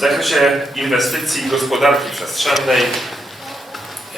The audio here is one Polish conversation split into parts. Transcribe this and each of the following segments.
zakresie inwestycji gospodarki przestrzennej,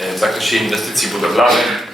e, w zakresie inwestycji budowlanych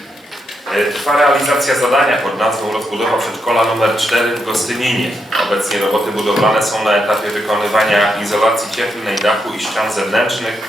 e, trwa realizacja zadania pod nazwą rozbudowa przedszkola nr 4 w Gostyninie. Obecnie roboty budowlane są na etapie wykonywania izolacji cieplnej dachu i ścian zewnętrznych,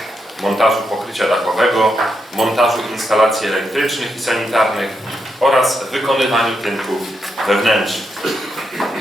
montażu pokrycia dachowego, montażu instalacji elektrycznych i sanitarnych oraz wykonywaniu tynków wewnętrznych.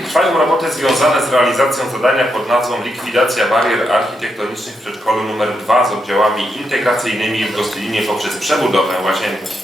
Trwają roboty związane z realizacją zadania pod nazwą likwidacja barier architektonicznych w przedszkolu nr 2 z oddziałami integracyjnymi w Gostylinie poprzez przebudowę łazienki.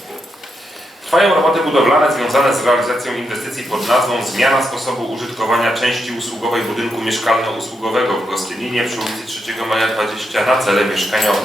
Trwają roboty budowlane związane z realizacją inwestycji pod nazwą Zmiana sposobu użytkowania części usługowej budynku mieszkalno-usługowego w Gostyninie przy ulicy 3 Maja 20 na cele mieszkaniowe.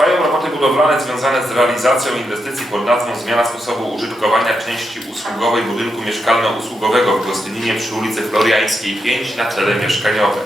Trwają roboty budowlane związane z realizacją inwestycji pod nazwą Zmiana sposobu użytkowania części usługowej budynku mieszkalno-usługowego w Gostyninie przy ulicy Floriańskiej 5 na cele mieszkaniowe.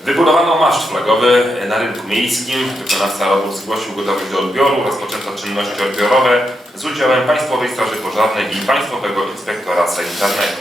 Wybudowano maszt flagowy na rynku miejskim. Wykonawca robót zgłosił gotowość do odbioru. Rozpoczęto czynności odbiorowe z udziałem Państwowej Straży Pożarnej i Państwowego Inspektora Sanitarnego.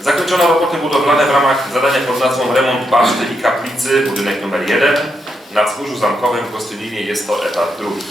Zakończono roboty budowlane w ramach zadania pod nazwą Remont Baszty i Kaplicy, budynek numer 1. Na wzgórzu zamkowym w Gostylinie jest to etap drugi.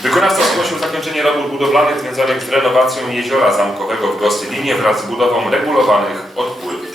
Wykonawca zgłosił zakończenie robót budowlanych związanych z renowacją jeziora zamkowego w Gostylinie wraz z budową regulowanych odpływów.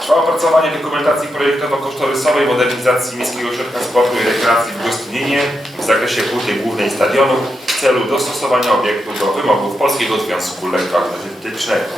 Trwa opracowanie dokumentacji projektowo-kosztorysowej modernizacji Miejskiego Ośrodka Sportu i Rekreacji w Gostyninie w zakresie płyty głównej stadionu w celu dostosowania obiektu do wymogów Polskiego Związku Lekkoatletycznego.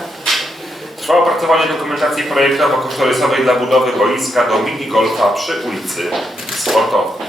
Trwa opracowanie dokumentacji projektowo-kosztorysowej dla budowy boiska do minigolfa przy ulicy Sportowej.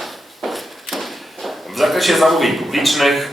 W zakresie zamówień publicznych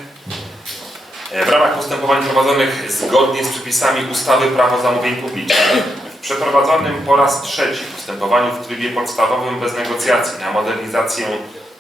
e, w ramach postępowań prowadzonych zgodnie z przepisami ustawy Prawo zamówień publicznych w przeprowadzonym po raz trzeci postępowaniu w trybie podstawowym bez negocjacji na modernizację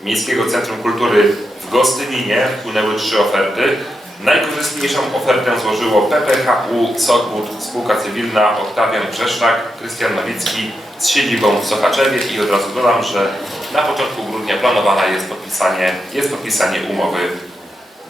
Miejskiego Centrum Kultury w Gostyninie wpłynęły trzy oferty. Najkorzystniejszą ofertę złożyło PPHU Sokbud Spółka Cywilna Oktawian Brzeszczak, Krystian Nowicki z siedzibą w Sochaczewie i od razu dodam, że na początku grudnia planowane jest podpisanie, jest podpisanie umowy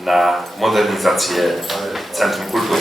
na modernizację Centrum Kultury.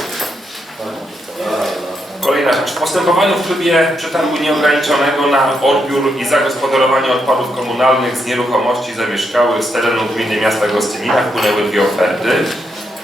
Kolejna rzecz. W postępowaniu w trybie przetargu nieograniczonego na odbiór i zagospodarowanie odpadów komunalnych z nieruchomości zamieszkałych z terenu gminy miasta Gostynina wpłynęły dwie oferty.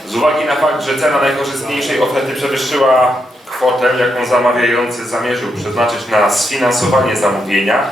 Z uwagi na fakt, że cena najkorzystniejszej oferty przewyższyła kwotę, jaką zamawiający zamierzył przeznaczyć na sfinansowanie zamówienia,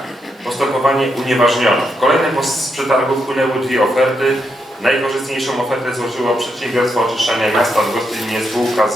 postępowanie unieważniono. W kolejnym przetargu wpłynęły dwie oferty. Najkorzystniejszą ofertę złożyło Przedsiębiorstwo Oczyszczania Miasta w Gostyninie spółka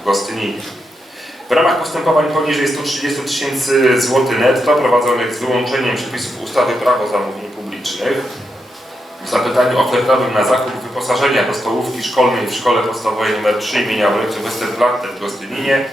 w Gostyninie. W ramach postępowań poniżej 130 tysięcy złotych netto prowadzonych z wyłączeniem przepisów ustawy Prawo zamówień publicznych w zapytaniu ofertowym na zakup wyposażenia do stołówki szkolnej w szkole podstawowej nr 3 imienia ojca Westerplatte w Gostyninie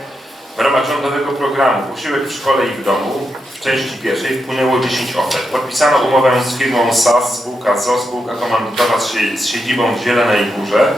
w ramach rządowego programu Posiłek w szkole i w domu w części pierwszej wpłynęło 10 ofert. Podpisano umowę z firmą SAS, spółka ZO, spółka komandytowa z, sie- z siedzibą w Zielenej Górze.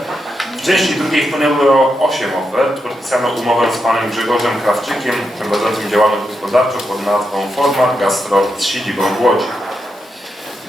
W części drugiej wpłynęło 8 ofert. Podpisano umowę z panem Grzegorzem Krawczykiem, prowadzącym działalność gospodarczą pod nazwą Format Gastro z siedzibą w Łodzi.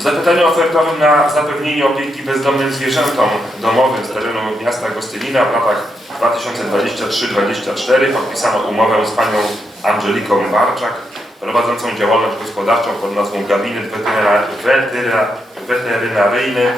W zapytaniu ofertowym na zapewnienie opieki bezdomnym zwierzętom domowym z terenu miasta Gostynina w latach 2023-2024 podpisano umowę z panią Angeliką Barczak, prowadzącą działalność gospodarczą pod nazwą Gabinet Weteryna, Weteryna, Weterynaryjny,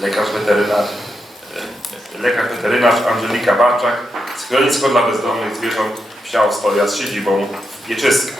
lekarz weterynarz, e, lekarz weterynarz Angelika Barczak, schronisko dla bezdomnych zwierząt Wsia Ostoja z siedzibą w.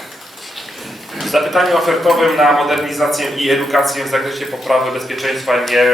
W zapytaniu ofertowym na modernizację i edukację w zakresie poprawy bezpieczeństwa nie,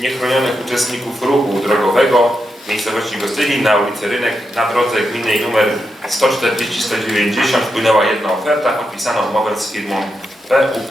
niechronionych uczestników ruchu drogowego miejscowości Gostynin na ulicy Rynek na drodze gminnej numer 140-190 wpłynęła jedna oferta. Podpisano umowę z firmą PUP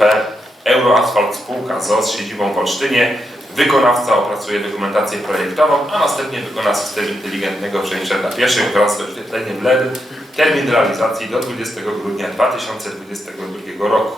Euroasfalt Spółka z siedzibą w Olsztynie. Wykonawca opracuje dokumentację projektową, a następnie wykona system inteligentnego przejścia dla pieszych wraz z oświetleniem LED. Termin realizacji do 20 grudnia 2022 roku.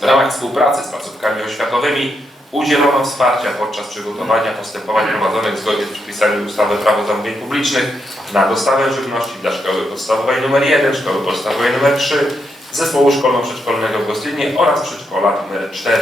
W ramach współpracy z placówkami oświatowymi udzielono wsparcia podczas przygotowania postępowań prowadzonych zgodnie z przepisami ustawy Prawo zamówień publicznych na dostawę żywności dla szkoły podstawowej nr 1, szkoły podstawowej nr 3, zespołu szkolno-przedszkolnego w Gostynie oraz przedszkola nr 4.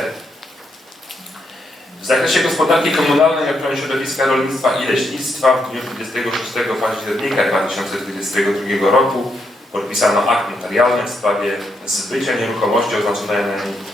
W zakresie gospodarki komunalnej, ochrony środowiska, rolnictwa i leśnictwa w dniu 26 października 2022 roku Podpisano akt notarialny w sprawie zbycia nieruchomości oznaczonej,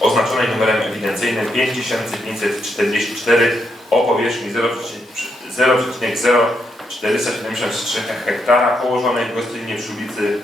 oznaczonej numerem ewidencyjnym 5544 o powierzchni 0,0473 hektara położonej w Gostynie przy ulicy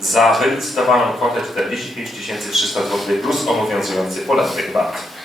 za wylicytowaną kwotę 45 300 zł plus obowiązujący podatek VAT.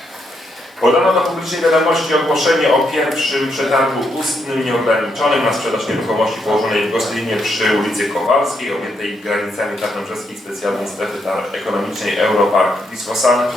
Podano do publicznej wiadomości ogłoszenie o pierwszym przetargu ustnym nieograniczonym na sprzedaż nieruchomości położonej w Gostynie przy ulicy Kowalskiej, objętej granicami Tarnobrzeskiej Specjalnej Strefy Ekonomicznej Europark Wisłosan,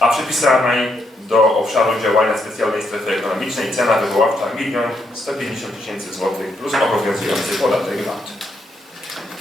a przypisanej do obszaru działania Specjalnej Strefy Ekonomicznej cena wywoławcza 1 150 tysięcy złotych plus obowiązujący podatek VAT.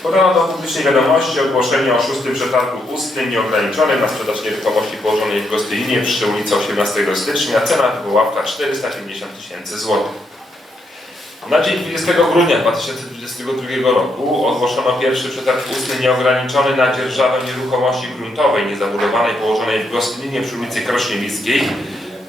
Podano do publicznej wiadomości ogłoszenie o szóstym przetargu ustnym nieograniczonym na sprzedaż nieruchomości położonej w Gostylinie przy ulicy 18 stycznia. Cena wywoławcza 450 tysięcy złotych. Na dzień 20 grudnia 2022 roku ogłoszono pierwszy przetarg ustny nieograniczony na dzierżawę nieruchomości gruntowej niezabudowanej położonej w Gostylinie przy ulicy Krośniewiskiej.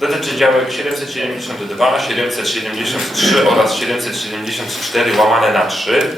Dotyczy działek 772, 773 oraz 774 łamane na 3.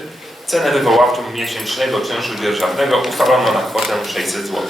Cenę wywoławczą miesięcznego czynszu dzierżawnego ustalono na kwotę 600 zł.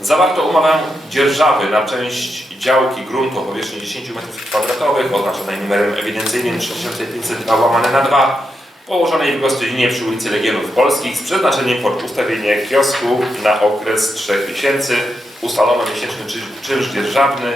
Zawarto umowę dzierżawy na część działki gruntu o powierzchni 10 m2 oznaczonej numerem ewidencyjnym 3502 łamane na 2 położonej w Gostylinie przy ulicy Legionów Polskich z przeznaczeniem pod ustawienie kiosku na okres 3 miesięcy. Ustalono miesięczny czynsz dzierżawny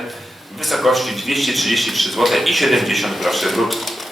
w wysokości 233 zł i 70 groszy brutto.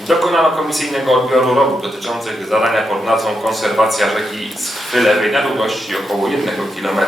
Dokonano komisyjnego odbioru robót dotyczących zadania pod nazwą konserwacja rzeki Skwy Lewej na długości około 1 km.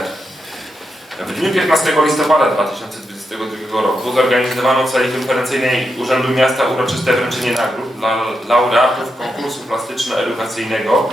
W dniu 15 listopada 2022 roku zorganizowano w sali konferencyjnej Urzędu Miasta uroczyste wręczenie nagród dla laureatów konkursu plastyczno-edukacyjnego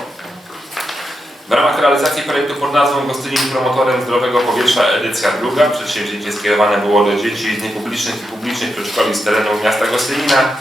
w ramach realizacji projektu pod nazwą Gostynien promotorem zdrowego powietrza edycja druga. Przedsięwzięcie skierowane było do dzieci z niepublicznych i publicznych przedszkoli z terenu miasta Gostynina.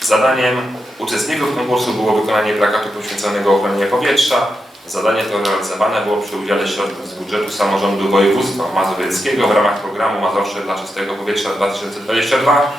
Zadaniem uczestników konkursu było wykonanie plakatu poświęconego ochronie powietrza. Zadanie to realizowane było przy udziale środków z budżetu samorządu województwa mazowieckiego w ramach programu Mazowsze dla czystego powietrza 2022.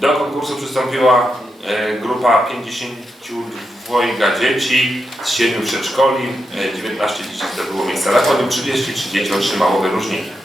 Do konkursu przystąpiła e, grupa 52 dzieci z 7 przedszkoli. E, 19 dzieci zdobyło miejsce na podium, 33 dzieci otrzymało wyróżnienie.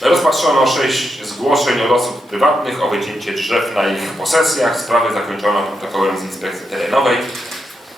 Rozpatrzono sześć zgłoszeń od osób prywatnych o wycięcie drzew na ich posesjach. Sprawy zakończono protokołem z inspekcji terenowej.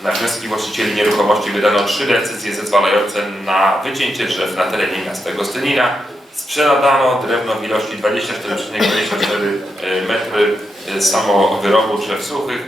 Na wnioski właścicieli nieruchomości wydano trzy decyzje zezwalające na wycięcie drzew na terenie miasta Gostynina. Sprzedano drewno w ilości 24,24 metry e, samowyrobu drzew suchych,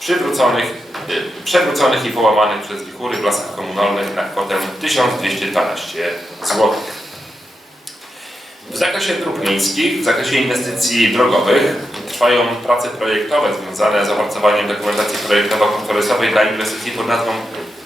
przywróconych, e, przewróconych i połamanych przez wichury w lasach komunalnych na kwotę 1212 zł. W zakresie dróg miejskich, w zakresie inwestycji drogowych trwają prace projektowe związane z opracowaniem dokumentacji projektowo-konkurensowej dla inwestycji pod nazwą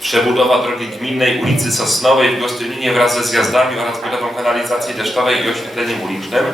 Przebudowa drogi gminnej ulicy Sosnowej w Gostylinie wraz ze zjazdami oraz budową kanalizacji deszczowej i oświetleniem ulicznym.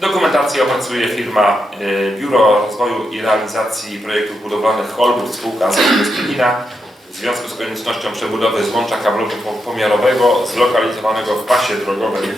Dokumentację opracuje firma y, Biuro Rozwoju i Realizacji Projektów Budowlanych Holbrook spółka z Gostylina w związku z koniecznością przebudowy złącza kablowego pomiarowego zlokalizowanego w pasie drogowym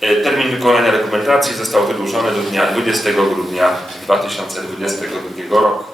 Termin wykonania dokumentacji został wydłużony do dnia 20 grudnia 2022 roku.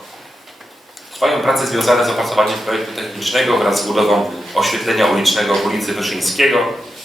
Trwają prace związane z opracowaniem projektu technicznego wraz z budową oświetlenia ulicznego w ulicy Wyszyńskiego,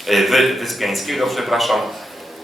e, Wy, Wyspiańskiego, przepraszam,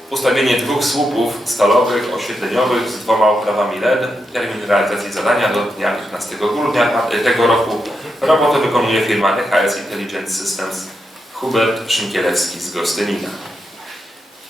ustawienie dwóch słupów stalowych oświetleniowych z dwoma oprawami LED. Termin realizacji zadania do dnia 15 grudnia e, tego roku. Robotę wykonuje firma DHS Intelligent Systems Hubert Szynkielewski z Gostynina.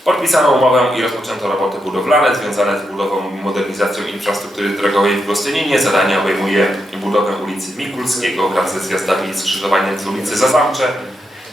Podpisano umowę i rozpoczęto roboty budowlane związane z budową i modernizacją infrastruktury drogowej w Gostyninie. Zadanie obejmuje budowę ulicy Mikulskiego wraz ze zjazdami i skrzyżowaniem z ulicy Zazamcze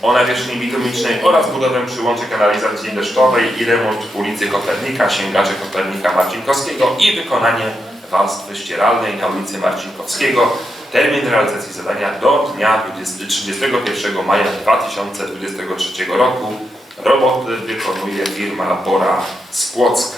o nawierzchni bitumicznej oraz budowę przyłączy kanalizacji deszczowej i remont ulicy Kopernika, sięgaczy Kopernika Marcinkowskiego i wykonanie warstwy ścieralnej na ulicy Marcinkowskiego. Termin realizacji zadania do dnia 20 31 maja 2023 roku. Roboty wykonuje firma Bora z Płocka.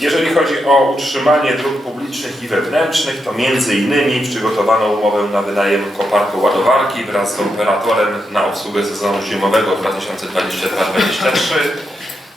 Jeżeli chodzi o utrzymanie dróg publicznych i wewnętrznych, to innymi przygotowano umowę na wynajem koparku ładowarki wraz z operatorem na obsługę sezonu zimowego 2022-2023.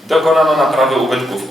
Dokonano naprawy ubytków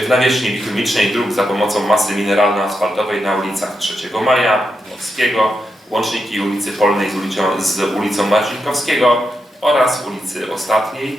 w nawierzchni bitumicznej dróg za pomocą masy mineralno-asfaltowej na ulicach 3 Maja, Dmowskiego, łączniki ulicy Polnej z ulicą, z ulicą Marcinkowskiego oraz ulicy Ostatniej.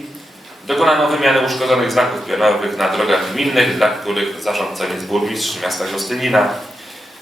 Dokonano wymiany uszkodzonych znaków pionowych na drogach gminnych, dla których zarządcą jest burmistrz miasta Gostynina.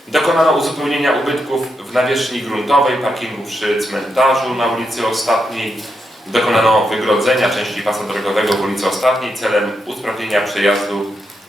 Dokonano uzupełnienia ubytków w nawierzchni gruntowej parkingu przy cmentarzu na ulicy Ostatniej. Dokonano wygrodzenia części pasa drogowego w ulicy Ostatniej celem usprawnienia przejazdu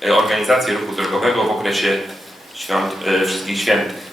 e, organizacji ruchu drogowego w okresie świąt, e, Wszystkich Świętych.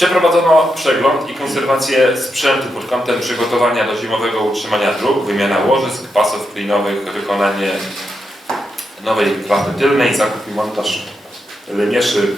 Przeprowadzono przegląd i konserwację sprzętu pod kątem przygotowania do zimowego utrzymania dróg, wymiana łożysk, pasów klinowych, wykonanie nowej klapy tylnej, zakup i montaż lemieszy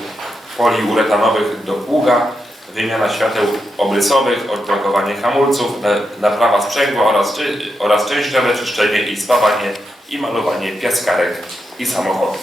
poliuretanowych do pługa, wymiana świateł obrysowych, odblokowanie hamulców, na- naprawa sprzęgła oraz, oraz częściowe czyszczenie i spawanie i malowanie piaskarek i samochodów.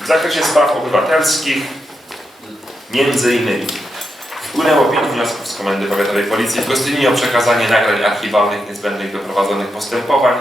W zakresie spraw obywatelskich między innymi wpłynęło pięć wniosków z Komendy Powiatowej Policji w Gostyninie o przekazanie nagrań archiwalnych niezbędnych do prowadzonych postępowań.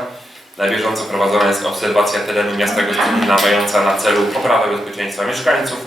Na bieżąco prowadzona jest obserwacja terenu miasta Gostynina mająca na celu poprawę bezpieczeństwa mieszkańców.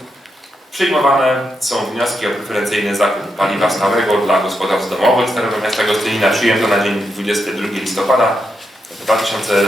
Przyjmowane są wnioski o preferencyjny zakup paliwa stałego dla gospodarstw domowych z terenu miasta Gostynina. Przyjęto na dzień 22 listopada 2000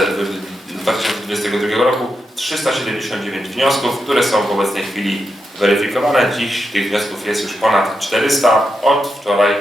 2022 roku 379 wniosków, które są w obecnej chwili weryfikowane. Dziś tych wniosków jest już ponad 400. Od wczoraj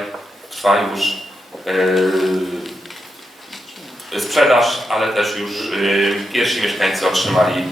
trwa już yy, sprzedaż, ale też już yy, pierwsi mieszkańcy otrzymali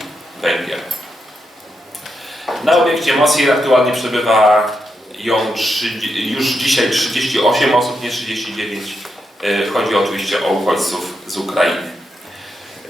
węgiel. Na obiekcie Mosir aktualnie przebywa ją 30, już dzisiaj 38 osób, nie 39. Yy, Chodzi oczywiście o uchodźców z Ukrainy.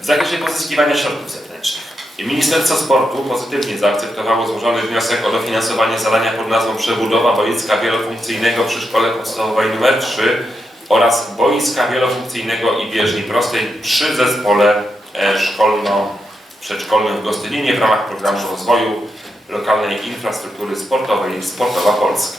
W zakresie pozyskiwania środków zewnętrznych. Ministerstwo Sportu pozytywnie zaakceptowało złożony wniosek o dofinansowanie zadania pod nazwą Przebudowa boiska wielofunkcyjnego przy Szkole Podstawowej nr 3 oraz boiska wielofunkcyjnego i bieżni prostej przy zespole e, szkolno-przedszkolnym w Gostyninie w ramach programu rozwoju lokalnej infrastruktury sportowej Sportowa Polska.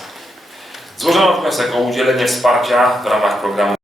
Złożono wniosek o udzielenie wsparcia w ramach programu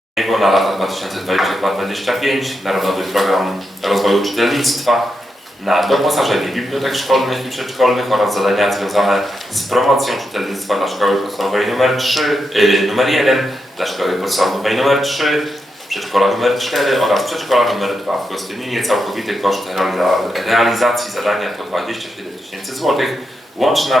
na lata 2022-2025, Narodowy Program Rozwoju Czytelnictwa, na doposażenie bibliotek szkolnych i przedszkolnych oraz zadania związane z promocją czytelnictwa dla szkoły podstawowej nr 3, y, numer 1, dla szkoły podstawowej nr 3, przedszkola nr 4 oraz przedszkola nr 2 w Gostyninie. Całkowity koszt realiza- realizacji zadania to 27 tysięcy złotych. Łączna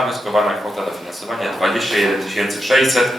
wnioskowana kwota dofinansowania 21 600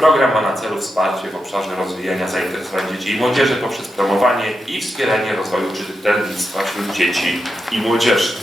Program ma na celu wsparcie w obszarze rozwijania zainteresowań dzieci i młodzieży poprzez promowanie i wspieranie rozwoju czytelnictwa wśród dzieci i młodzieży.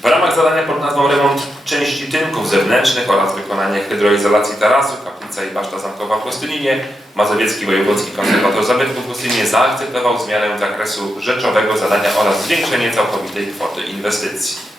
W ramach zadania pod nazwą remont części tynków zewnętrznych oraz wykonanie hydroizolacji tarasu, kaplica i baszta zamkowa w Gostyninie, Mazowiecki Wojewódzki Konserwator Zabytków w Gostyninie zaakceptował zmianę zakresu rzeczowego zadania oraz zwiększenie całkowitej kwoty inwestycji.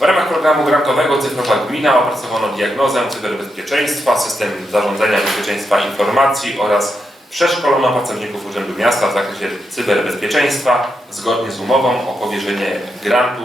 W ramach programu grantowego Cyfrowa Gmina opracowano diagnozę cyberbezpieczeństwa, system zarządzania bezpieczeństwa informacji oraz przeszkolono pracowników Urzędu Miasta w zakresie cyberbezpieczeństwa. Zgodnie z umową o powierzenie grantu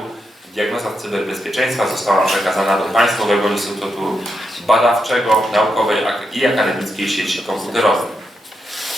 diagnoza cyberbezpieczeństwa została przekazana do Państwowego Instytutu Badawczego, Naukowej i Akademickiej Sieci Komputerowej.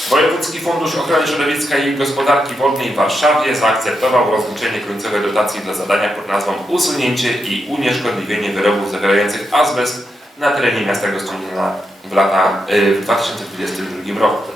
Wojewódzki Fundusz Ochrony Środowiska i Gospodarki Wodnej w Warszawie zaakceptował rozliczenie końcowej dotacji dla zadania pod nazwą Usunięcie i unieszkodliwienie wyrobów zawierających azbest na terenie miasta Gostynina w, lata, y, w 2022 roku.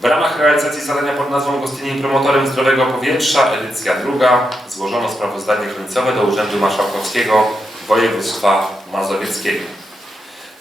W ramach realizacji zadania pod nazwą Gostynin Promotorem Zdrowego Powietrza, edycja druga, złożono sprawozdanie końcowe do Urzędu Marszałkowskiego Województwa Mazowieckiego.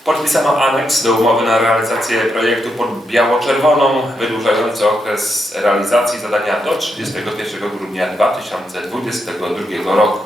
Podpisano aneks do umowy na realizację projektu pod biało-czerwoną, wydłużający okres realizacji zadania do 31 grudnia 2022 roku.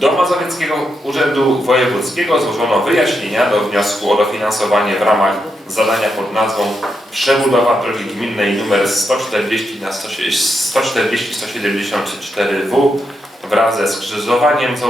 Do Mazowieckiego Urzędu Wojewódzkiego złożono wyjaśnienia do wniosku o dofinansowanie w ramach zadania pod nazwą Przebudowa drogi gminnej nr 140 na 140-174W wraz ze skrzyżowaniem z,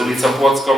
y, ulicą Płocką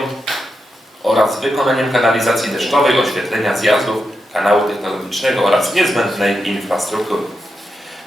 oraz wykonaniem kanalizacji deszczowej, oświetlenia zjazdów, kanału technologicznego oraz niezbędnej infrastruktury.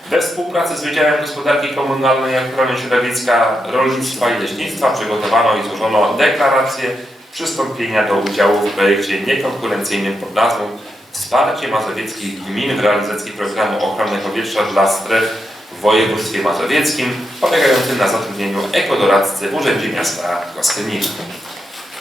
We współpracy z Wydziałem Gospodarki Komunalnej i Ochrony Środowiska, Rolnictwa i Leśnictwa przygotowano i złożono deklarację przystąpienia do udziału w projekcie niekonkurencyjnym pod nazwą Wsparcie mazowieckich gmin w realizacji programu ochrony powietrza dla stref w województwie mazowieckim polegającym na zatrudnieniu ekodoradcy w Urzędzie Miasta Gostynin.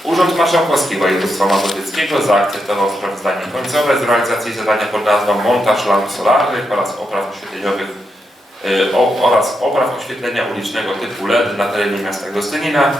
Urząd Marszałkowski Województwa Mazowieckiego zaakceptował sprawozdanie końcowe z realizacji zadania pod nazwą montaż lamp solarnych oraz opraw oświetleniowych y, oraz opraw oświetlenia ulicznego typu LED na terenie miasta Gostynina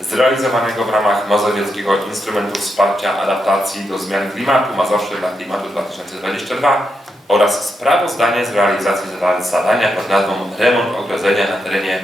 zrealizowanego w ramach Mazowieckiego Instrumentu Wsparcia Adaptacji do Zmian Klimatu Mazowsze dla Klimatu 2022 oraz sprawozdanie z realizacji zada- zadania pod nazwą remont ogrodzenia na terenie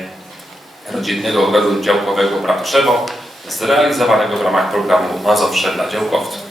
rodzinnego ogrodu działkowego Bratoszewo zrealizowanego w ramach programu Mazowsze dla działkowców.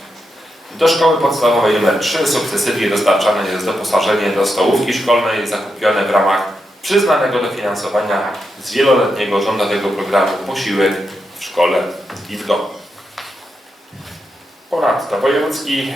Do szkoły podstawowej nr 3 sukcesywnie dostarczane jest doposażenie do stołówki szkolnej zakupione w ramach przyznanego dofinansowania z wieloletniego rządowego programu Posiłek w szkole i w domu. Ponadto Wojewódzki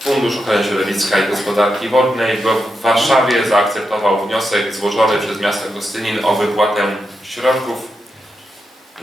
Fundusz Ochrony Środowiska i Gospodarki Wodnej w Warszawie zaakceptował wniosek złożony przez miasto Gostynin o wypłatę środków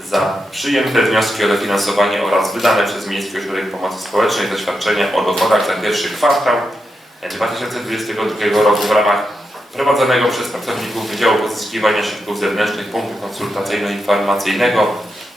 za przyjęte wnioski o dofinansowanie oraz wydane przez Miejski Ośrodek Pomocy Społecznej zaświadczenia o dochodach za pierwszy kwartał 2022 roku w ramach prowadzonego przez pracowników Wydziału Pozyskiwania Środków Zewnętrznych Punktu Konsultacyjno-Informacyjnego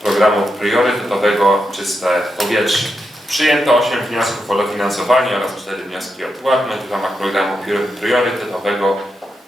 programu priorytetowego Czyste Powietrze. Przyjęto 8 wniosków o dofinansowanie oraz 4 wnioski o płatność w ramach programu prior- priorytetowego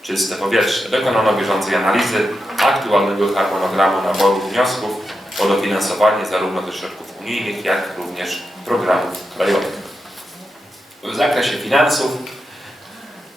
Czyste Powietrze. Dokonano bieżącej analizy aktualnego harmonogramu naboru wniosków o dofinansowanie zarówno ze środków unijnych, jak również programów krajowych. W zakresie finansów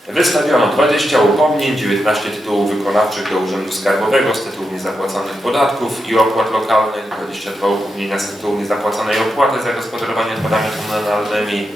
wystawiono 20 upomnień, 19 tytułów wykonawczych do Urzędu Skarbowego z tytułu niezapłaconych podatków i opłat lokalnych, 22 upomnienia z tytułu niezapłaconej opłaty za gospodarowanie odpadami komunalnymi,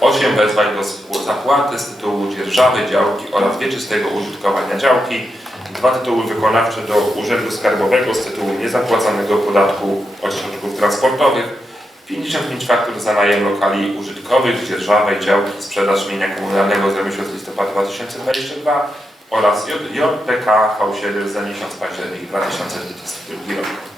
8 wezwań do zapłaty z tytułu dzierżawy działki oraz wieczystego użytkowania działki, dwa tytuły wykonawcze do Urzędu Skarbowego z tytułu niezapłaconego podatku od środków transportowych, 55 faktur za najem lokali użytkowych, dzierżawę działki, sprzedaż mienia komunalnego za miesiąc listopad 2022 oraz JPK V7 za miesiąc październik 2022 rok.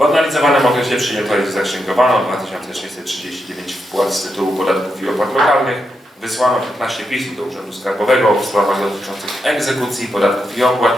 W analizowanym okresie przyjęto i zaksięgowano 2639 wpłat z tytułu podatków i opłat lokalnych. Wysłano 15 pism do Urzędu Skarbowego w sprawach dotyczących egzekucji podatków i opłat.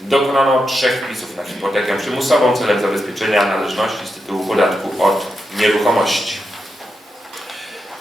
Dokonano trzech wpisów na hipotekę przymusową celem zabezpieczenia należności z tytułu podatku od nieruchomości.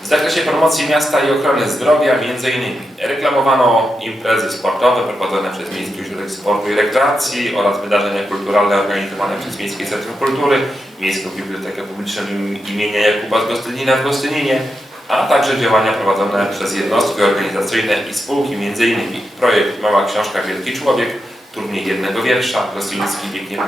W zakresie promocji miasta i ochrony zdrowia m.in. reklamowano imprezy sportowe prowadzone przez Miejski Ośrodek Sportu i Rekreacji oraz wydarzenia kulturalne organizowane przez Miejskie Centrum Kultury, Miejską Bibliotekę Publiczną im- imienia Jakuba z Gostynina w Gostyninie, a także działania prowadzone przez jednostki organizacyjne i spółki m.in. projekt Mała Książka Wielki Człowiek, turniej jednego wiersza, Gostyński biegnie w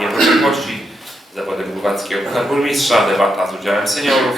niepodległości, zawody głowackie Puchar Burmistrza, debata z udziałem seniorów,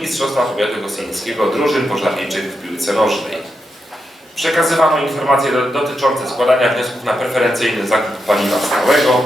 Mistrzostwa Powiatu Gostyńskiego, drużyn pożarniczych w piłce nożnej. Przekazywano informacje do, dotyczące składania wniosków na preferencyjny zakup paliwa stałego.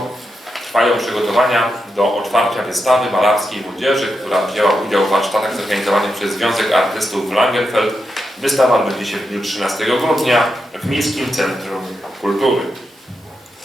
Trwają przygotowania do otwarcia wystawy malarskiej młodzieży, która wzięła udział w warsztatach zorganizowanych przez Związek Artystów w Langenfeld. Wystawa odbędzie się w dniu 13 grudnia w Miejskim Centrum Kultury.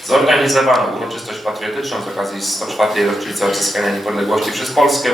Zorganizowano uroczystość patriotyczną z okazji 104. rocznicy odzyskania niepodległości przez Polskę.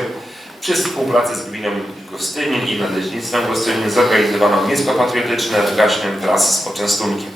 Przy współpracy z gminą Gostynin i Nadleśnictwem Gostynin zorganizowano nisko-patriotyczne gaśnym wraz z poczęstunkiem.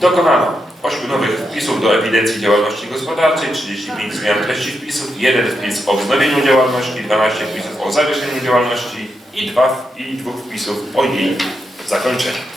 Dokonano 8 nowych wpisów do ewidencji działalności gospodarczej, 35 zmian treści wpisów, jeden wpis o wznowieniu działalności, 12 wpisów o zawieszeniu działalności i, dwa, i dwóch wpisów o jej zakończeniu.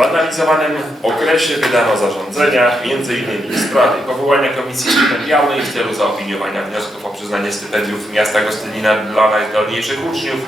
W analizowanym okresie wydano zarządzenia, m.in. w sprawie powołania komisji stypendialnej w celu zaopiniowania wniosków o przyznanie stypendiów miasta Gostynina dla najzdolniejszych uczniów,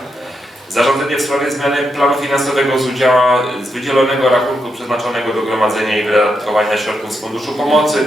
zarządzenie w sprawie zmiany planu finansowego z udziału z wydzielonego rachunku przeznaczonego do gromadzenia i wydatkowania środków z Funduszu Pomocy,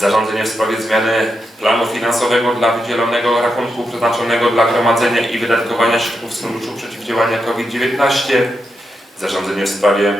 zarządzenie w sprawie zmiany planu finansowego dla wydzielonego rachunku przeznaczonego dla gromadzenia i wydatkowania środków z Funduszu Przeciwdziałania COVID-19, zarządzenie w sprawie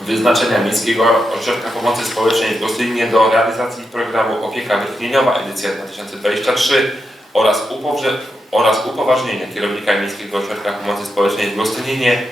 wyznaczenia Miejskiego Ośrodka Pomocy Społecznej w Gostyninie do realizacji programu Opieka Wytchnieniowa edycja 2023 oraz, upobrze- oraz upoważnienia kierownika Miejskiego Ośrodka Pomocy Społecznej w Gostyninie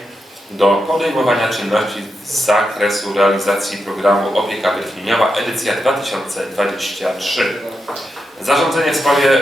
do podejmowania czynności z zakresu realizacji programu Opieka Wytchnieniowa edycja 2023. Zarządzenie w sprawie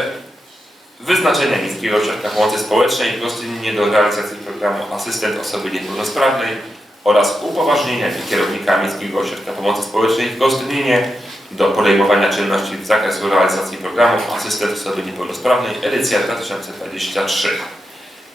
wyznaczenia Miejskiego Ośrodka Pomocy Społecznej w Gostyninie do realizacji programu Asystent Osoby Niepełnosprawnej oraz upoważnienia kierownika Miejskiego Ośrodka Pomocy Społecznej w Gostyninie do podejmowania czynności w zakresu realizacji programu Asystent Osoby Niepełnosprawnej edycja 2023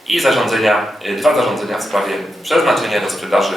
i zarządzenia, y, dwa zarządzenia w sprawie przeznaczenia do sprzedaży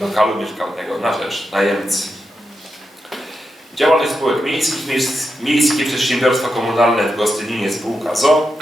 lokalu mieszkalnego na rzecz najemcy. Działalność spółek miejskich, Miejskie Przedsiębiorstwo Komunalne w Gostyninie Spółka ZO.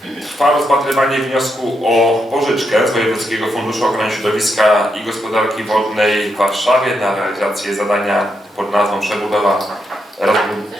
Trwa rozpatrywanie wniosku o pożyczkę z Wojewódzkiego Funduszu Ochrony Środowiska i Gospodarki Wodnej w Warszawie na realizację zadania pod nazwą Przebudowa,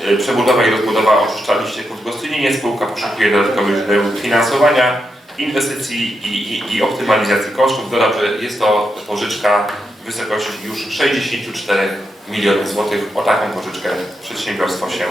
y, przebudowa i rozbudowa oczyszczalni ścieków w Gostyninie. Spółka poszukuje dodatkowych źródeł finansowania, inwestycji i, i, i optymalizacji kosztów. Dodam, że jest to pożyczka w wysokości już 64 milionów złotych. O taką pożyczkę przedsiębiorstwo się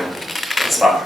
stara.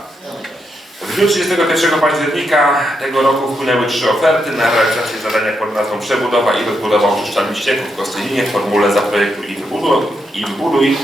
W dniu 31 października tego roku wpłynęły trzy oferty na realizację zadania pod nazwą Przebudowa i rozbudowa oczyszczalni ścieków w Gostyninie w formule Zaprojektuj i wybuduj, i wybuduj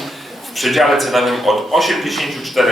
w przedziale cenowym od 84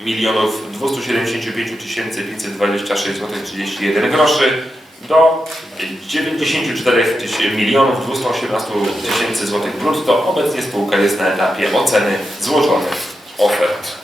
milionów 275 tysięcy 526 zł 31 groszy do 94 tyś- milionów 218 tysięcy złotych brutto. Obecnie spółka jest na etapie oceny złożonych ofert.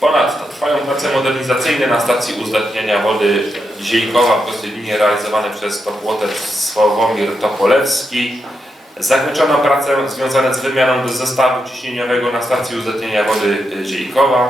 Ponadto trwają prace modernizacyjne na stacji uzdatniania wody Ziejkowa w Gostylinie realizowane przez Topłoter Sławomir Topolewski. Zakończono pracę związane z wymianą zestawu ciśnieniowego na stacji uzdatniania wody Ziejkowa.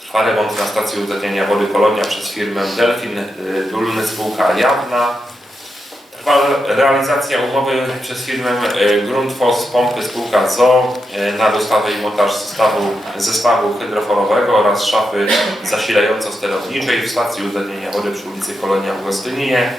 Trwa remont na stacji uzdatniania wody Polonia przez firmę Delfin y, Dulny spółka Jawna. Trwa realizacja umowy przez firmę y, Grundfos Pompy spółka ZO y, na dostawę i montaż zestawu, zestawu hydroforowego oraz szafy zasilająco-sterowniczej w stacji uzdatniania wody przy ulicy Kolonia w Gostyninie.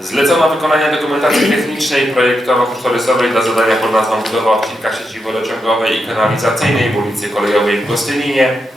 Zlecono wykonanie dokumentacji technicznej projektowo-kosztorysowej dla zadania pod nazwą budowa odcinka sieci wodociągowej i kanalizacyjnej w ulicy Kolejowej w Gostyninie.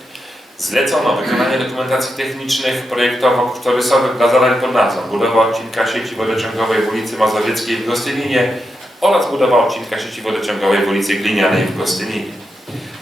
Zlecono wykonanie dokumentacji technicznych projektowo-kosztorysowych dla zadań pod nazwą budowa odcinka sieci wodociągowej w ulicy Mazowieckiej w Gostyninie oraz budowa odcinka sieci wodociągowej w ulicy Glinianej w Gostyninie.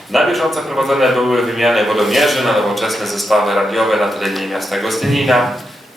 Na bieżąco prowadzone były wymiany wodomierzy na nowoczesne zestawy radiowe na terenie miasta Gostynina.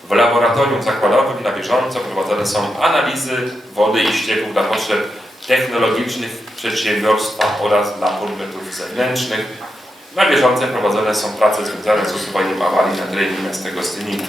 W laboratorium zakładowym na bieżąco prowadzone są analizy wody i ścieków dla potrzeb technologicznych przedsiębiorstwa oraz dla podmiotów zewnętrznych. Na bieżąco prowadzone są prace związane z usuwaniem awarii na terenie miasta Gostynina.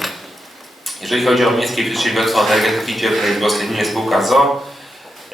Jeżeli chodzi o Miejskie Przedsiębiorstwo Energetyki Cieplnej w Gostyninie spółka ZO,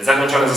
zakończone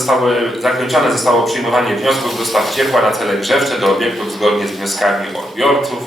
zakończone zostało przyjmowanie wniosków dostaw ciepła na cele grzewcze do obiektów zgodnie z wnioskami odbiorców.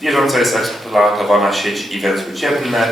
Bieżąco jest eksploatowana sieć i węzły cieplne,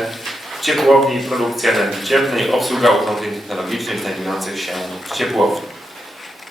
ciepłowni, produkcja energii cieplnej, obsługa urządzeń technologicznych znajdujących się w ciepłowni.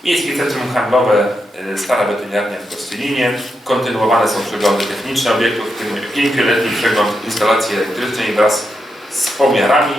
Miejskie Centrum Handlowe y, Stara Betoniarnia w Gostylinie. Kontynuowane są przeglądy techniczne obiektów, w tym pięcioletni przegląd instalacji elektrycznej wraz z pomiarami.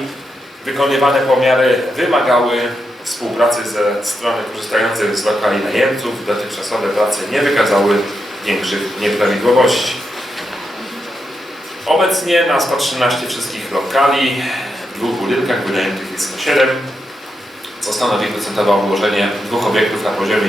Wykonywane pomiary wymagały współpracy ze strony korzystających z lokali najemców. Dotychczasowe prace nie wykazały większych nieprawidłowości. Obecnie na 113 wszystkich lokali w dwóch budynkach wynajętych jest 107, co stanowi procentowe obłożenie dwóch obiektów na poziomie 94,69%.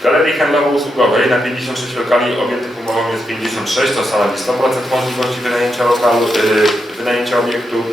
W Galerii Handlowo-Usługowej na 56 lokali objętych umową jest 56, to stanowi 100% możliwości wynajęcia lokalu, yy, wynajęcia obiektu.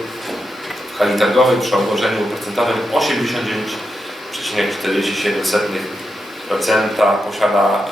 W hali targowej przy obłożeniu procentowym 89,47% posiada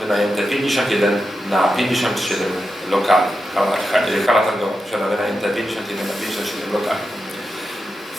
wynajęte 51 na 57 lokali. Hala, ha- hala targowa posiada wynajęte 51 na 57 lokali.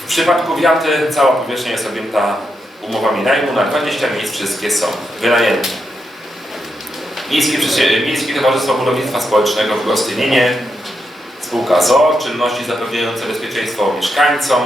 W przypadku wiaty cała powierzchnia jest objęta umowami najmu na 20 miejsc, wszystkie są wynajęte. Miejskie, Miejskie Towarzystwo Budownictwa Społecznego w Gostyninie, spółka ZO, czynności zapewniające bezpieczeństwo mieszkańcom.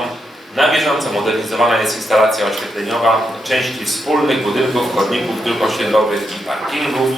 Na bieżąco modernizowana jest instalacja oświetleniowa części wspólnych budynków, chodników, dróg osiedlowych i parkingów.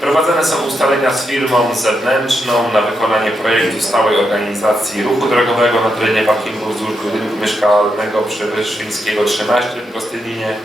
Prowadzone są ustalenia z firmą zewnętrzną na wykonanie projektu stałej organizacji ruchu drogowego na terenie parkingu wzdłuż budynku mieszkalnego przy Wyszyńskiego 13 w Gostyninie.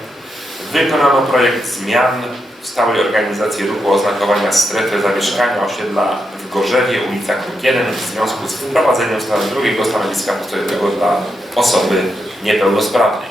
Wykonano projekt zmian w stałej organizacji ruchu oznakowania strefy zamieszkania osiedla w Gorzewie, ulica Kruk 1 w związku z wprowadzeniem stan drugiego stanowiska postojowego dla osoby niepełnosprawnej.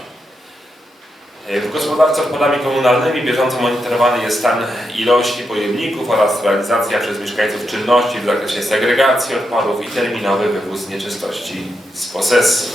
W gospodarce odpadami komunalnymi bieżąco monitorowany jest stan ilości pojemników oraz realizacja przez mieszkańców czynności w zakresie segregacji odpadów i terminowy wywóz nieczystości z posesji.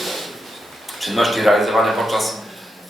Czynności realizowane podczas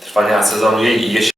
trwania sezonu jej i jesiennego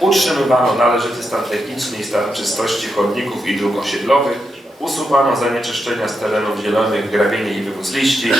utrzymywano należyty stan techniczny i stan czystości chodników i dróg osiedlowych, usuwano zanieczyszczenia z terenów zielonych, grabienie i wywóz liści,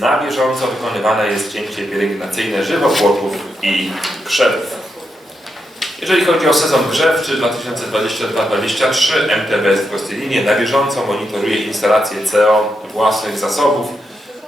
na bieżąco wykonywane jest cięcie pielęgnacyjne żywopłotów i krzewów. Jeżeli chodzi o sezon grzewczy 2022-2023, MTBS w Gostylinie na bieżąco monitoruje instalacje CO własnych zasobów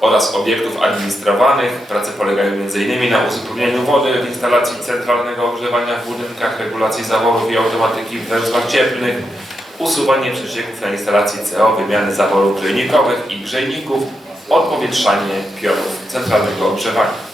oraz obiektów administrowanych. Prace polegają m.in. na uzupełnieniu wody w instalacji centralnego ogrzewania w budynkach, regulacji zaworów i automatyki w węzłach cieplnych, usuwanie przecieków na instalacji CO, wymiany zaworów grzejnikowych i grzejników, odpowietrzanie pionów centralnego ogrzewania.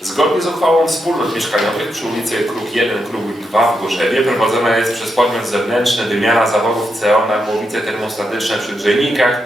Zgodnie z uchwałą wspólnot mieszkaniowych przy ulicy Kruk 1, Kruk 2 w Gorzewie prowadzona jest przez podmiot zewnętrzny wymiana zaworów CO na głowice termostatyczne przy grzejnikach.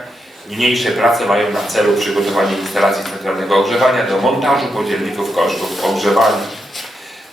Niniejsze prace mają na celu przygotowanie instalacji centralnego ogrzewania do montażu podzielników kosztów ogrzewania.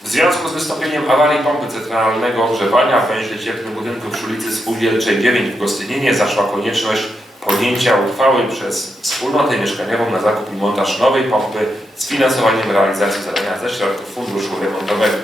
W związku z wystąpieniem awarii pompy centralnego ogrzewania w węźle cieplnym budynku przy ulicy Spółdzielczej 9 w Gostyninie zaszła konieczność podjęcia uchwały przez wspólnotę mieszkaniową na zakup i montaż nowej pompy z finansowaniem realizacji zadania ze środków funduszu remontowego.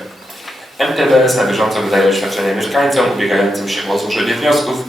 MTBS na bieżąco wydaje oświadczenia mieszkańcom ubiegającym się o złożenie wniosków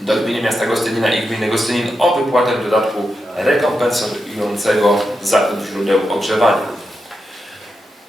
do gminy miasta Gostynina i gminy Gostynin o wypłatę dodatku rekompensującego zakup źródeł ogrzewania.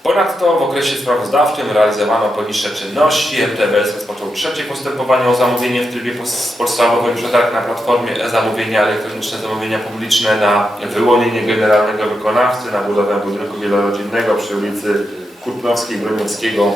Ponadto w okresie sprawozdawczym realizowano poniższe czynności. MTBS rozpoczął trzecie postępowanie o zamówienie w trybie podstawowym przetarg na platformie e-zamówienia elektroniczne zamówienia publiczne na wyłonienie generalnego wykonawcy na budowę budynku wielorodzinnego przy ulicy Kutnowskiej Broniewskiego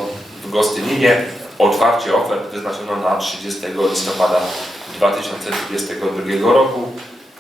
w Gostyninie. Otwarcie ofert wyznaczono na 30 listopada 2022 roku.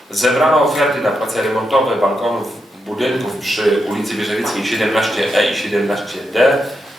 Zebrano oferty na prace remontowe balkonów budynków przy ulicy Wierzewickiej 17E i 17D.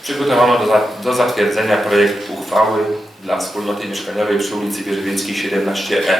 Przygotowano do, za, do zatwierdzenia projekt uchwały dla wspólnoty mieszkaniowej przy ulicy Wierzewickiej 17E.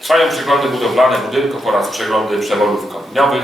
Trwają przeglądy budowlane budynków oraz przeglądy przewodów kominowych.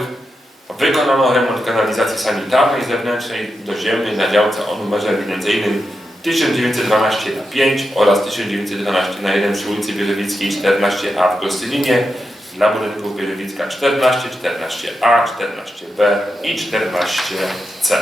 Wykonano remont kanalizacji sanitarnej zewnętrznej doziemnej na działce o numerze ewidencyjnym 1912 na 5 oraz 1912 na 1 przy ulicy Wierzewickiej 14A w Gostyninie dla budynków Wierzewicka 14, 14A, 14B i 14C.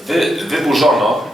Wy, wyburzono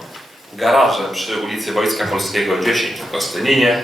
garaże przy ulicy Wojska Polskiego 10 w Gostyninie.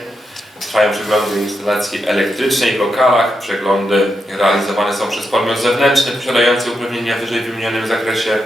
Trwają przeglądy instalacji elektrycznej w lokalach. Przeglądy realizowane są przez podmiot zewnętrzny posiadający uprawnienia w wyżej wymienionym zakresie.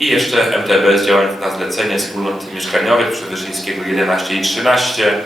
I jeszcze MTBS działając na zlecenie wspólnot mieszkaniowych przy Wyszyńskiego 11 i 13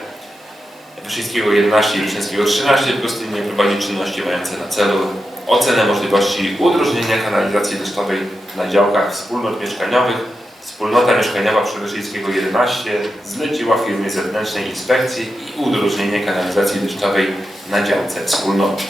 Wyszyńskiego 11 i Wyszyńskiego 13 w Gostyninie prowadzi czynności mające na celu ocenę możliwości udrożnienia kanalizacji deszczowej na działkach wspólnot mieszkaniowych. Wspólnota mieszkaniowa przy Wyszyńskiego 11 zleciła firmie zewnętrznej inspekcji i udrożnienie kanalizacji deszczowej na działce wspólnoty.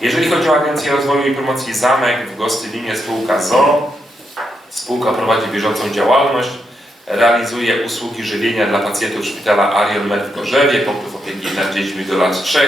Jeżeli chodzi o Agencję Rozwoju i Promocji Zamek w Gostyninie spółka ZOO, spółka prowadzi bieżącą działalność, realizuje usługi żywienia dla pacjentów szpitala Arion Med w Gorzewie, punktów opieki nad dziećmi do lat 3,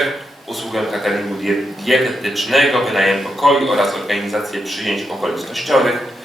usługę cateringu die- dietetycznego, wynajem pokoi oraz organizację przyjęć okolicznościowych.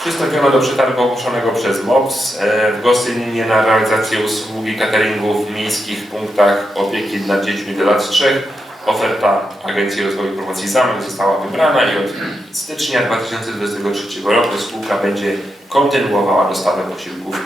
Przystąpiono do przetargu ogłoszonego przez MOPS e, w Gostyninie na realizację usługi cateringu w miejskich punktach opieki nad dziećmi do lat 3. Oferta Agencji Rozwoju i Promocji Zamek została wybrana i od stycznia 2023 roku spółka będzie kontynuowała dostawę posiłków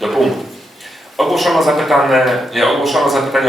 do punktów. Ogłoszono, zapytane, ogłoszono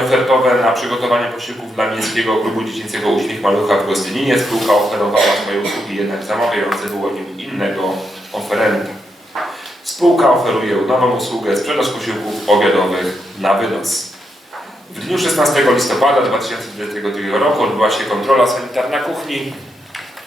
ofertowe na przygotowanie posiłków dla Miejskiego Klubu Dziecięcego Uśmiech Malucha w Gostyninie. Spółka oferowała swoje usługi, jednak zamawiający wyłonił innego oferenta. Spółka oferuje nową usługę sprzedaż posiłków obiadowych na wynos. W dniu 16 listopada 2022 roku odbyła się kontrola sanitarna kuchni.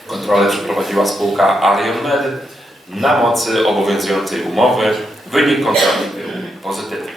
Kontrolę przeprowadziła spółka Arion Med na mocy obowiązującej umowy. Wynik kontroli był pozytywny.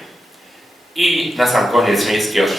I na sam koniec Miejskie yy,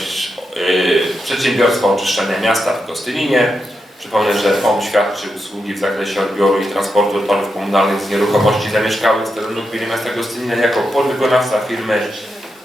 Przedsiębiorstwo Oczyszczania Miasta w Gostyninie. Przypomnę, że POM świadczy usługi w zakresie odbioru i transportu odpadów komunalnych z nieruchomości zamieszkałych z terenu gminy miasta Gostynina jako podwykonawca firmy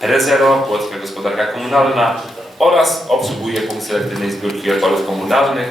Rezero, Płocka Gospodarka Komunalna oraz obsługuje punkt selektywnej zbiórki odpadów komunalnych.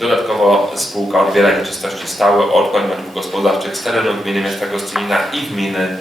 Dodatkowo spółka odbiera nieczystości stałe od podmiotów gospodarczych z terenu gminy miasta Gostynina i gminy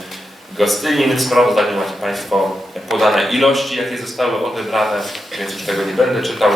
gostynin. W sprawozdaniu macie Państwo podane ilości, jakie zostały odebrane, więc już tego nie będę czytał.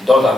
Dodam,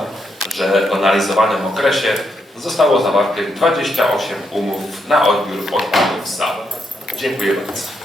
że w analizowanym okresie zostało zawartych 28 umów na odbiór odpadów ZAW. Dziękuję bardzo.